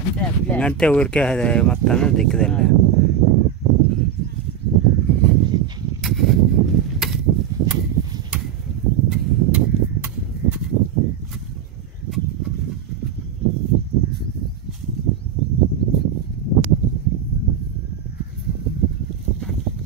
అంతే అట్లే ఇంకంతే ఊరికే అది మొత్తం దిక్కుదల్ల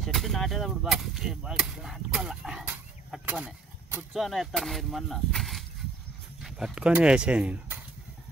చెట్టు నాటేటప్పుడు బాగా బాగా పట్టుకోవాల పట్టుకొని కూర్చొని వేస్తారు మీరు మొన్న పట్టుకొని వేసే నేను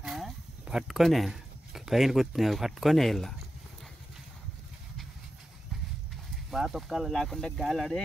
ఆ? పట్టుకొని పైన కూర్చుని పట్టుకొని వేయాల బాగా తొక్కాలి లేకుంటే గాలాడి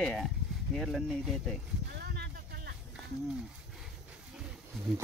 నీర్లన్నీ ఇదైతాయి ఉమ్.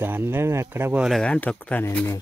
దానిలో ఎక్కడ పోలే కానీ తొక్కుతాను నేను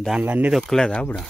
దానిలో అన్నీ తొక్కలేదా అప్పుడు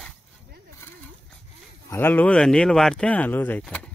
అలా లూజ్ నీళ్ళు వాడితే లూజ్ అవుతుంది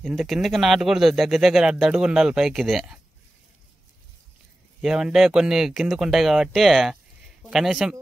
ఇంత కిందకి నాటకూడదు దగ్గర దగ్గర అర్ధ అడుగు ఉండాలి పైకి ఇది ఏమంటే కొన్ని కిందకు ఉంటాయి కాబట్టి కనీసం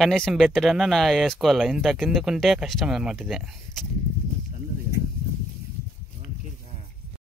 కనీసం బెత్తడన్నా నా వేసుకోవాలి. ఇంత కిందకుంటే కష్టం అనమాట ఇది.